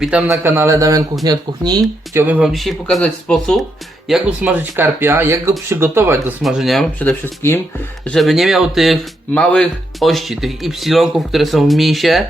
Witam na kanale Damian Kuchnia od Kuchni. Chciałbym Wam dzisiaj pokazać sposób, jak usmażyć karpia, jak go przygotować do smażenia przede wszystkim, żeby nie miał tych małych ości, tych ypsilonków, które są w mięsie,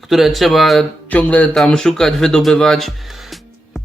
które trzeba ciągle tam szukać, wydobywać.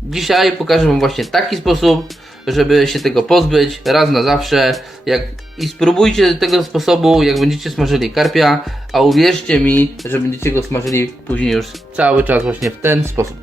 Dzisiaj pokażę Wam właśnie taki sposób, żeby się tego pozbyć raz na zawsze. Jak, I spróbujcie tego sposobu, jak będziecie smażyli karpia, a uwierzcie mi, że będziecie go smażyli później już cały czas właśnie w ten sposób.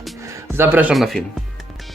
Zapraszam na film.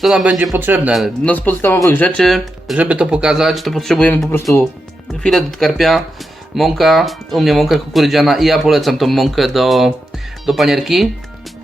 Co nam będzie potrzebne? No z podstawowych rzeczy, żeby to pokazać, to potrzebujemy po prostu filet karpia, mąka, u mnie mąka kukurydziana i ja polecam tą mąkę do, do panierki.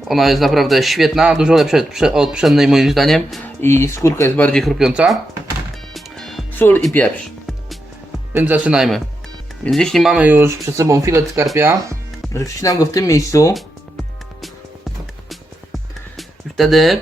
Ona jest naprawdę świetna, dużo lepsza od pszennej moim zdaniem i skórka jest bardziej chrupiąca. Sól i pieprz. Więc zaczynajmy. Więc jeśli mamy już przed sobą filet skarpia, wcinam go w tym miejscu. I wtedy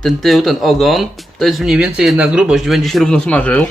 ten tył, ten ogon, to jest mniej więcej jedna grubość, będzie się równo smażył.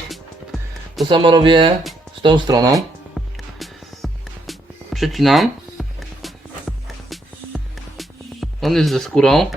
To samo robię z tą stroną. Przecinam. On jest ze skórą.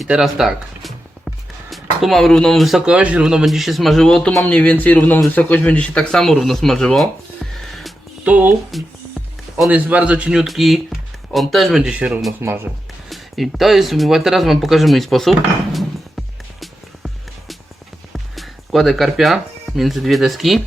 I teraz tak. Tu mam równą wysokość, równo będzie się smażyło. Tu mam mniej więcej równą wysokość, będzie się tak samo równo smażyło. Tu on jest bardzo cieniutki, on też będzie się równo smażył. I to jest, teraz wam pokażę mój sposób. Kładę karpia między dwie deski.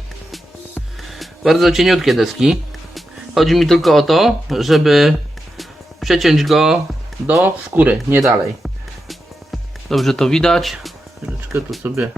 Bardzo cieniutkie deski. Chodzi mi tylko o to, żeby przeciąć go do skóry, nie dalej. Dobrze to widać. Chwileczkę tu sobie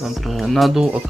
dam trochę na dół, ok.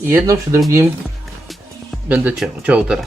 I jedno przy drugim będę ciął, ciął teraz.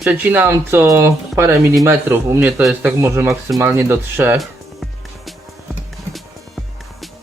Przecinam co parę milimetrów. U mnie to jest tak może maksymalnie do trzech.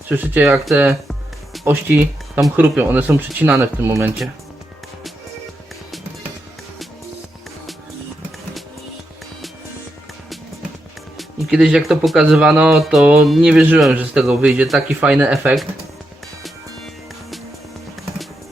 Słyszycie jak te ości tam chrupią, one są przecinane w tym momencie. I kiedyś jak to pokazywano, to nie wierzyłem, że z tego wyjdzie taki fajny efekt.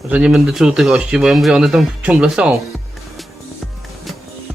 Że nie będę czuł tych ości, bo ja mówię, one tam ciągle są.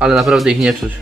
Ale naprawdę ich nie czuć.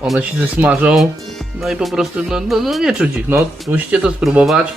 One się zesmażą. No i po prostu, no, no, no nie czuć ich. No, musicie to spróbować.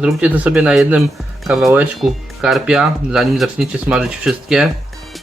Zróbcie to sobie na jednym kawałeczku karpia, zanim zaczniecie smażyć wszystkie.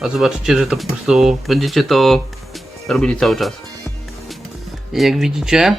A zobaczycie, że to po prostu będziecie to robili cały czas. I jak widzicie,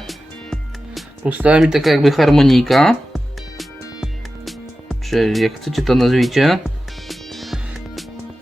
powstała mi taka jakby harmonika. Czy jak chcecie to nazwijcie.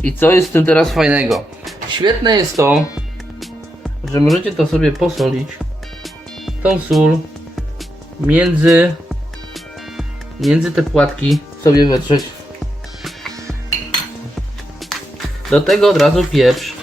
I co jest z tym teraz fajnego? Świetne jest to, że możecie to sobie posolić. Tą sól między między te płatki sobie wetrzeć. Do tego od razu pieprz.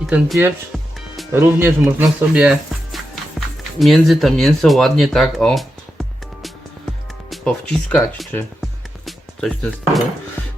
I ten pieprz również można sobie między to mięso ładnie tak o powciskać, czy coś w ten stylu.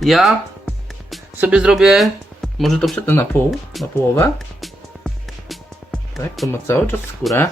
Ja sobie zrobię, może to przetnę na pół, na połowę. Tak, to ma cały czas skórę.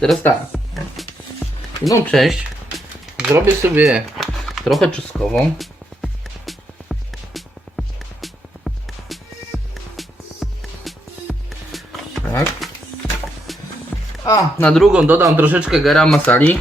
Teraz tak. Jedną część zrobię sobie trochę czosnkową. Tak. A na drugą dodam troszeczkę garam masali.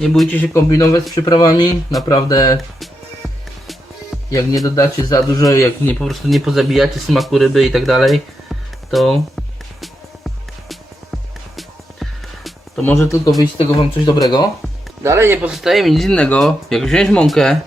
Nie bójcie się kombinować z przyprawami. Naprawdę jak nie dodacie za dużo, jak nie po prostu nie pozabijacie smaku ryby i tak dalej, to to może tylko wyjść z tego wam coś dobrego. Dalej nie pozostaje mi nic innego, jak wziąć mąkę,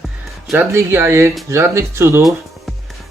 żadnych jajek, żadnych cudów.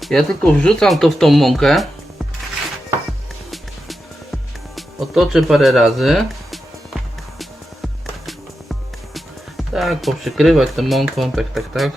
Ja tylko wrzucam to w tą mąkę. Otoczę parę razy. Tak, poprzykrywać tą mąką, tak, tak, tak.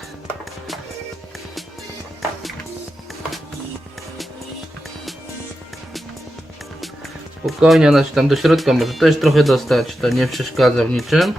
Spokojnie, ona się tam do środka może też trochę dostać, to nie przeszkadza w niczym.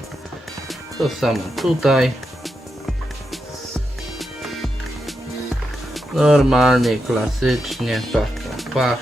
To samo tutaj. Normalnie, klasycznie, pach, pach, pach.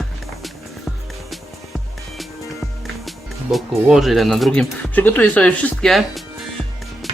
Boku ułożę jeden na drugim. Przygotuję sobie wszystkie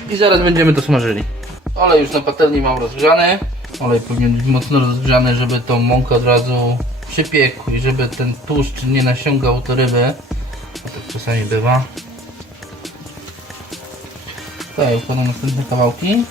i zaraz będziemy to smażyli. Olej już na patelni mam rozgrzany. Olej powinien być mocno rozgrzany, żeby tą mąkę od razu przypiekł i żeby ten tłuszcz nie nasiągał do ryby. A tak czasami bywa. Tutaj układam następne kawałki.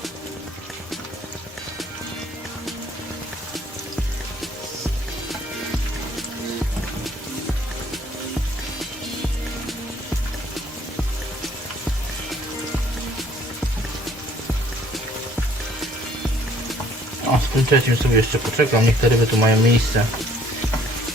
O, z tym trzecim sobie jeszcze poczekam, niech te ryby tu mają miejsce.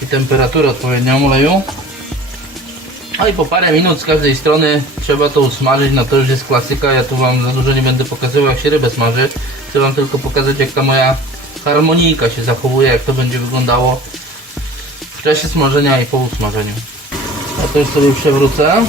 I temperaturę odpowiednią oleju. No i po parę minut z każdej strony trzeba to usmażyć, no to już jest klasyka, ja tu wam za dużo nie będę pokazywał jak się rybę smaży. Chcę wam tylko pokazać jak ta moja harmonijka się zachowuje, jak to będzie wyglądało w czasie smażenia i po usmażeniu. Ja to już sobie przewrócę.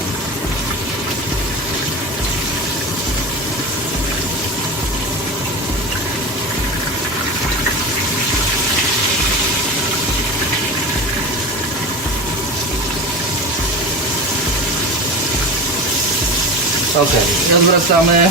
Ok, odwracamy.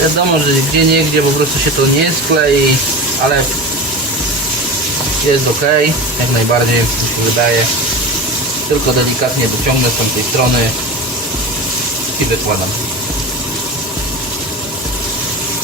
Wiadomo, że gdzie nie gdzie po prostu się to nie sklei, ale jest ok, jak najbardziej mi się wydaje. Tylko delikatnie dociągnę z tamtej strony i wykładam.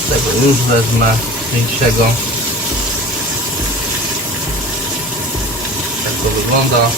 Tego już wezmę większego. Tak to wygląda.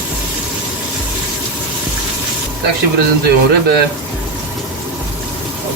Tak się prezentują ryby.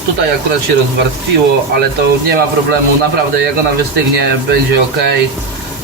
Tutaj akurat się rozwarstwiło, ale to nie ma problemu. Naprawdę jak ona wystygnie będzie ok.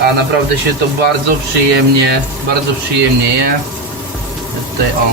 A naprawdę się to bardzo przyjemnie, bardzo przyjemnie je. Tutaj o.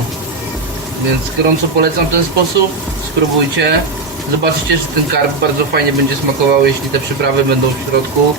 Więc gorąco polecam ten sposób. Spróbujcie. Zobaczcie, że ten karp bardzo fajnie będzie smakował, jeśli te przyprawy będą w środku,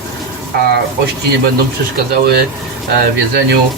a ości nie będą przeszkadzały e, w jedzeniu.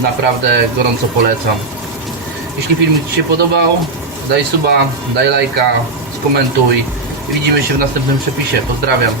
Naprawdę gorąco polecam. Jeśli filmik Ci się podobał, daj suba, daj lajka, skomentuj. Widzimy się w następnym przepisie. Pozdrawiam.